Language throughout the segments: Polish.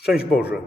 Szczęść Boże.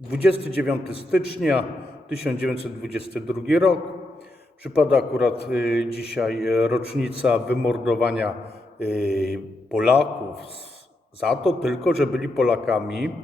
29 stycznia 1922 rok. Przypada akurat y, dzisiaj y, rocznica wymordowania y, Polaków za to tylko, że byli Polakami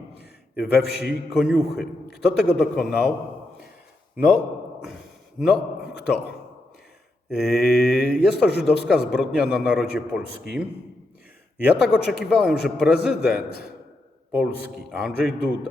we wsi Koniuchy. Kto tego dokonał? No, no, kto? Jest to żydowska zbrodnia na narodzie polskim. Ja tak oczekiwałem, że prezydent Polski Andrzej Duda,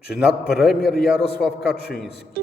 czy nadpremier Jarosław Kaczyński,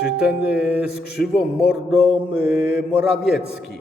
czy ten yy, z krzywą mordą yy, Morawiecki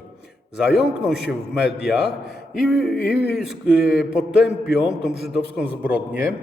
zająkną się w mediach i, i yy, potępią tą żydowską zbrodnię,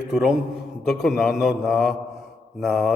którą dokonano na, na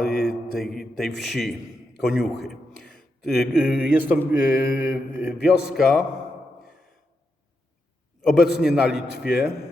tej, tej wsi Koniuchy. Y, y, Jest to y, wioska obecnie na Litwie.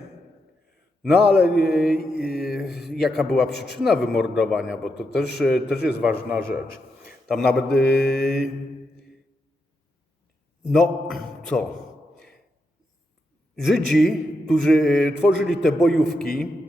No ale y, y, jaka była przyczyna wymordowania, bo to też, y, też jest ważna rzecz. Tam nawet, no co, Żydzi, którzy tworzyli te bojówki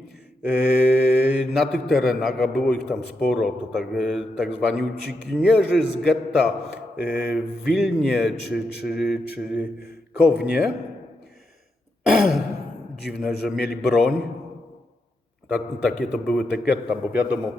na tych terenach, a było ich tam sporo, to tak, tak zwani uciekinierzy z getta w Wilnie czy, czy, czy Kownie, dziwne, że mieli broń, Ta, takie to były te getta, bo wiadomo,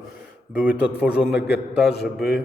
były to tworzone getta, żeby,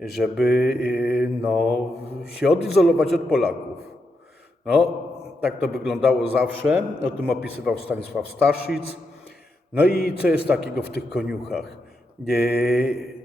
żeby yy, no, się odizolować od Polaków. No, tak to wyglądało zawsze. O tym opisywał Stanisław Staszic. No i co jest takiego w tych koniuchach? E,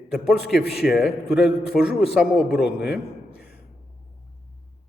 Te polskie wsie, które tworzyły samoobrony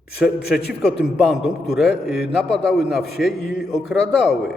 prze, przeciwko tym bandom, które y, napadały na wsie i okradały.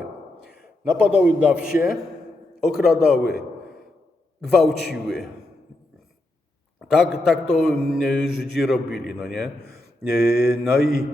Napadały na wsie, okradały, gwałciły. Tak, tak to mm, Żydzi robili, no nie? Yy, No i,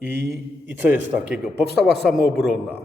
i, i co jest takiego? Powstała samoobrona,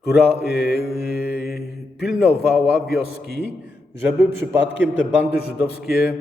która yy, pilnowała wioski, żeby przypadkiem te bandy żydowskie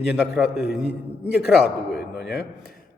nie, nakra- nie, kradły,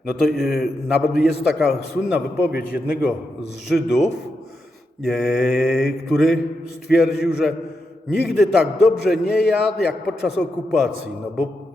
No to yy, nawet jest taka słynna wypowiedź jednego z Żydów, e, który stwierdził, że nigdy tak dobrze nie jadł jak podczas okupacji, no bo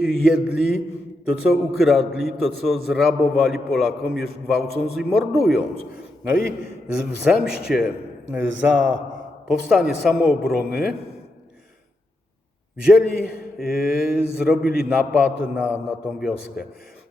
jedli to, co ukradli, to, co zrabowali Polakom, jeszcze gwałcąc i mordując. No i w zemście za powstanie samoobrony wzięli, y, zrobili napad na, na tą wioskę.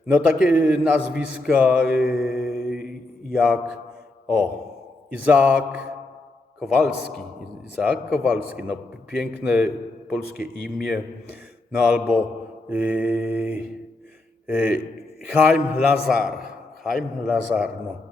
No takie nazwiska y, jak o, Izaak Kowalski, Izaak Kowalski, no piękne polskie imię, no albo y, y, Chaim Lazar, Chaim Lazar, no.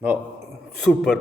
No, super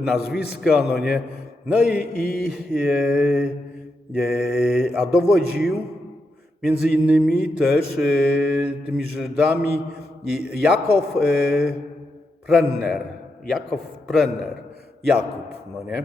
nazwiska, no nie. No i, i a dowodził między innymi też e, tymi Żydami Jakow e, Brenner. Jakow Brenner. Jakub, no nie. E,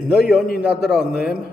no i oni nad ranem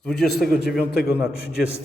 z 29 na 30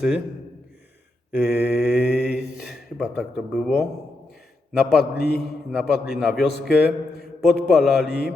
Yy, chyba tak to było. Napadli, napadli na wioskę, podpalali.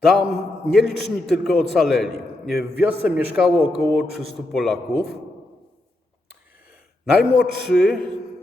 Tam nieliczni tylko ocaleli. W wiosce mieszkało około 300 Polaków. Najmłodszy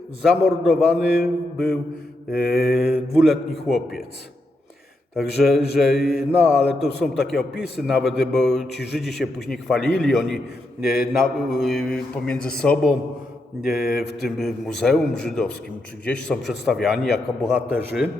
zamordowany był yy, dwuletni chłopiec. Także, że, no ale to są takie opisy nawet, bo ci Żydzi się później chwalili, oni e, na, e, pomiędzy sobą e, w tym muzeum żydowskim, czy gdzieś są przedstawiani jako bohaterzy.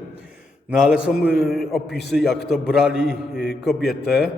No ale są e, opisy, jak to brali e, kobietę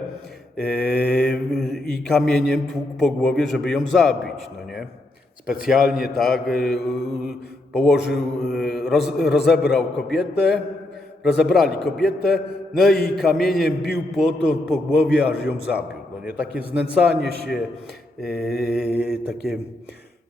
e, i kamieniem po głowie, żeby ją zabić, no nie? Specjalnie tak położył, roz, rozebrał kobietę, rozebrali kobietę, no i kamieniem bił po, to, po głowie, aż ją zabił. No nie? Takie znęcanie się, takie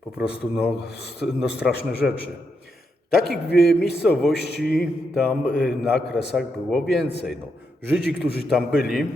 po prostu no, no straszne rzeczy. Takich miejscowości tam yy, na Kresach było więcej. No. Żydzi, którzy tam byli,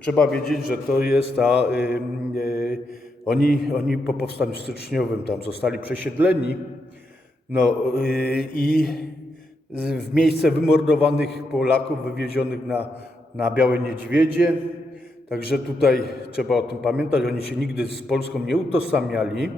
trzeba wiedzieć, że to jest ta... Yy, yy, oni, oni po powstaniu styczniowym tam zostali przesiedleni. No i w miejsce wymordowanych Polaków wywiezionych na, na Białe Niedźwiedzie. Także tutaj trzeba o tym pamiętać. Oni się nigdy z Polską nie utożsamiali.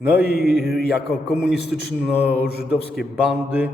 No i jako komunistyczno-żydowskie bandy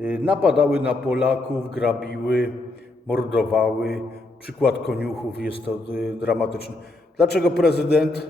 y, napadały na Polaków, grabiły, mordowały. Przykład koniuchów jest to y, dramatyczny. Dlaczego prezydent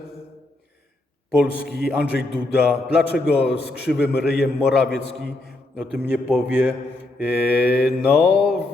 Polski Andrzej Duda, dlaczego z krzywym ryjem Morawiecki o tym nie powie? Yy, No,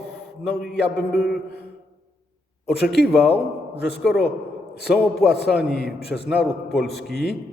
no ja bym y, oczekiwał, że skoro są opłacani przez naród polski,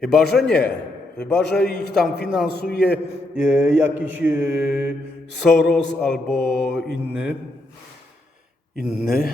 chyba że nie, chyba że ich tam finansuje e, jakiś e, Soros albo inny, inny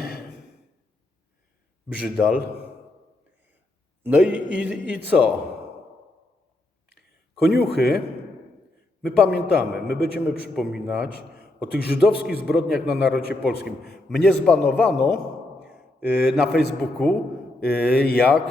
brzydal. No i, i, i co? Koniuchy, my pamiętamy, my będziemy przypominać o tych żydowskich zbrodniach na narodzie polskim. Mnie zbanowano y, na Facebooku, jak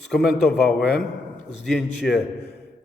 skomentowałem zdjęcie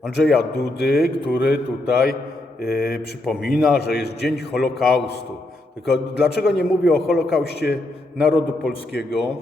Andrzeja Dudy, który tutaj y, przypomina, że jest Dzień Holokaustu. Tylko dlaczego nie mówię o Holokauście narodu polskiego?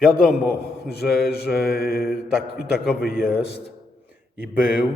Wiadomo, że, że tak, takowy jest i był.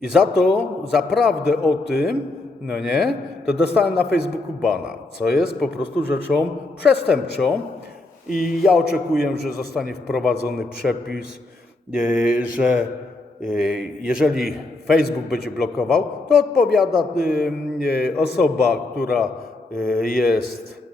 I za to, za prawdę o tym, no nie, to dostałem na Facebooku bana, co jest po prostu rzeczą przestępczą. I ja oczekuję, że zostanie wprowadzony przepis, e, że e, jeżeli Facebook będzie blokował, to odpowiada e, osoba, która jest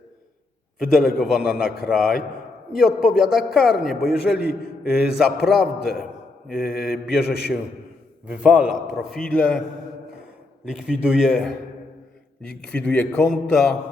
wydelegowana na kraj, nie odpowiada karnie, bo jeżeli zaprawdę bierze się, wywala profile, likwiduje, likwiduje konta,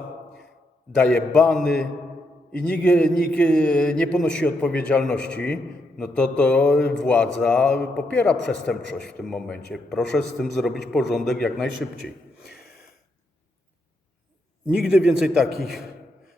daje bany i nikt, nikt nie ponosi odpowiedzialności, no to to władza popiera przestępczość w tym momencie. Proszę z tym zrobić porządek jak najszybciej. Nigdy więcej takich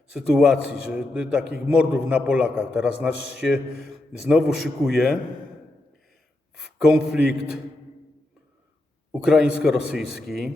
sytuacji, że takich mordów na Polakach. Teraz nas się znowu szykuje w konflikt ukraińsko-rosyjski.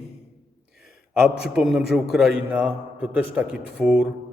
A przypomnę, że Ukraina to też taki twór,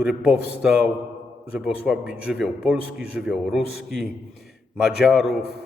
który powstał, żeby osłabić żywioł polski, żywioł ruski, Madziarów,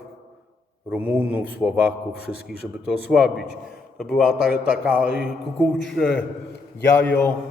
Rumunów, Słowaków, wszystkich, żeby to osłabić. To była ta, taka kukułcze jajo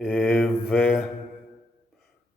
yy, w,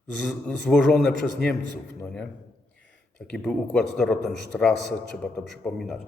z, złożone przez Niemców, no nie? Taki był układ z Dorotenstrasse, trzeba to przypominać.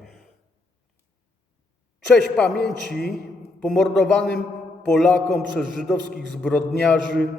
Cześć pamięci pomordowanym Polakom przez żydowskich zbrodniarzy,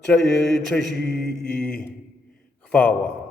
cze, cześć i, i chwała.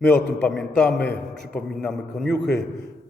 My o tym pamiętamy, przypominamy koniuchy.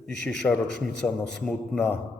Dzisiejsza rocznica no smutna.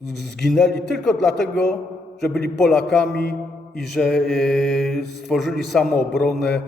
Zginęli tylko dlatego, że byli Polakami i że e, stworzyli samoobronę, e,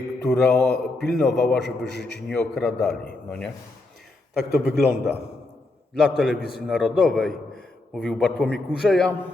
która pilnowała, żeby Żydzi nie okradali. No nie? Tak to wygląda. Dla telewizji narodowej mówił Bartłomiej Kurzeja.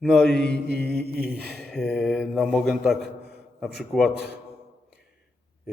No i, i, i e, no mogę tak na przykład, e,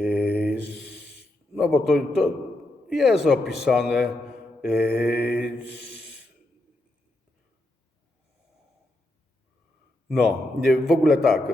no bo to, to jest opisane, e, no nie, w ogóle tak,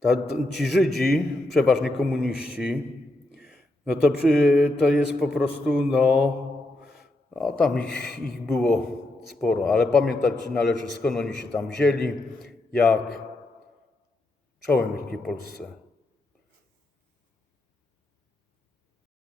ta, ci Żydzi, przeważnie komuniści, no to, to jest po prostu, no, no tam ich, ich było sporo, ale pamiętać należy skąd oni się tam wzięli, jak czołem Wielkiej Polsce.